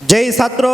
যেই ছাত্র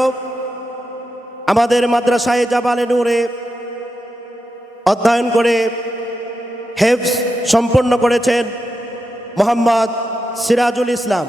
আমাদের মাদ্রাসায় জাবালে নূরে অধ্যয়ন করে হেফস সম্পন্ন করেছেন মোহাম্মদ সিরাজুল ইসলাম।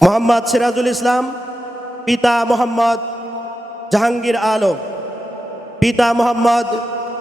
মোহাম্মদ সিরাজুল ইসলাম, পিতা মোহাম্মদ জাহাঙ্গীর আলম। পিতা মোহাম্মদ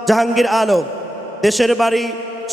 জাহাঙ্গীর আলম, দেশের বাড়ি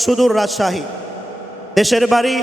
সুদূর রাজশাহী। দেশের বাড়ি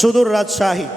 সুদূর রাজশাহী।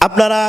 আপনারা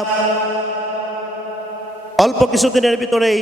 অল্প কিছুদিনের ভিতরেই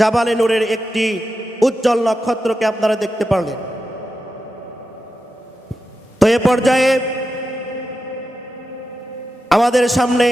জাবালে নূরের একটি উজ্জ্বল নক্ষত্রকে আপনারা দেখতে পারলেন। তো এ পর্যায়ে আমাদের সামনে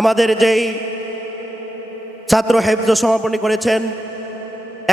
আমাদের যেই ছাত্র হেফজ সমাপনী করেছেন,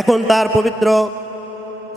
এখন তার পবিত্র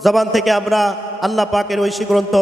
জবান থেকে আমরা আল্লাহ পাকের ঐশী গ্রন্থ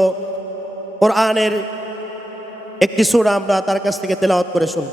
কোরআনের একটি সুর আমরা তার কাছ থেকে তেলাওয়াত করে শুনব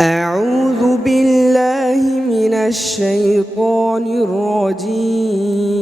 أعوذ بالله من الشيطان الرجيم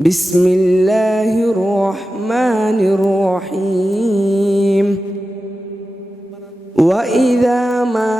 بسم الله الرحمن الرحيم وإذا ما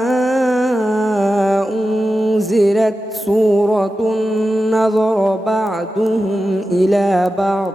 أنزلت سورة نظر بعضهم إلى بعض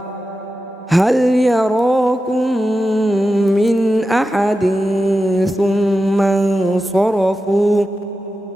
هل يراكم من أحد؟ ثم انصرفوا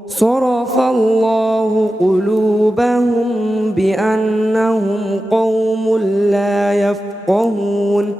صرف الله قلوبهم بأنهم قوم لا يفقهون.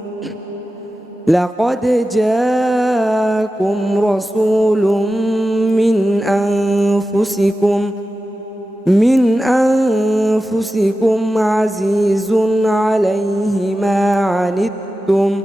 لقد جاءكم رسول من أنفسكم من أنفسكم عزيز عليه ما عنتم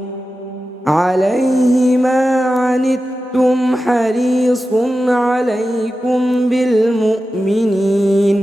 عليه ما عنتم حريص عليكم بالمؤمنين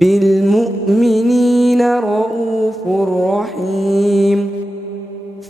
بالمؤمنين رؤوف رحيم.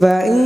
فإن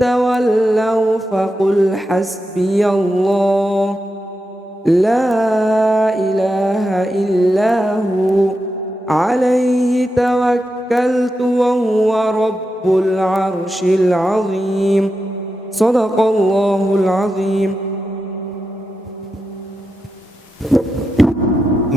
تولوا فقل حسبي الله لا إله إلا هو عليه توكلت وهو رب العرش العظيم صدق الله العظيم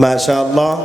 মাশা আল্লাহ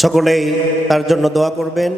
সকলেই তার জন্য দোয়া করবেন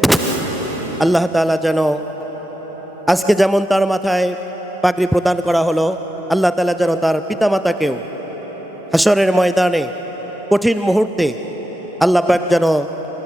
আল্লাহ তালা যেন আজকে যেমন তার মাথায় পাগড়ি প্রদান করা হলো, আল্লাহ তালা যেন তার পিতামাতাকেও হাসরের ময়দানে কঠিন মুহূর্তে আল্লাহ পাক যেন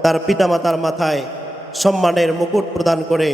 তার পিতামাতার মাথায় সম্মানের মুকুট প্রদান করে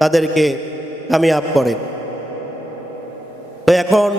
তাদেরকে কামিয়াব করেন। তো এখন